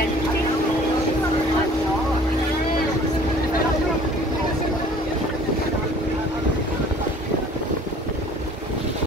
can